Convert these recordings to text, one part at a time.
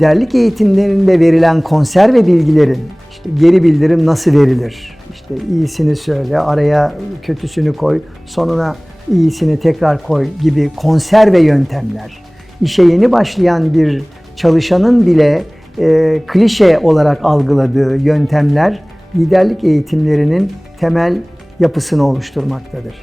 liderlik eğitimlerinde verilen konserve bilgilerin işte geri bildirim nasıl verilir? İşte iyisini söyle, araya kötüsünü koy, sonuna iyisini tekrar koy gibi konserve yöntemler. İşe yeni başlayan bir çalışanın bile e, klişe olarak algıladığı yöntemler liderlik eğitimlerinin temel yapısını oluşturmaktadır.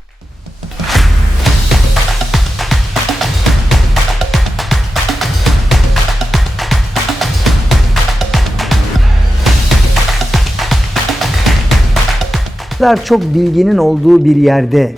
Bu kadar çok bilginin olduğu bir yerde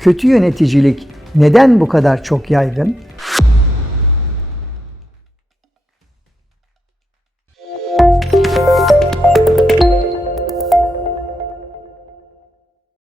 kötü yöneticilik neden bu kadar çok yaygın?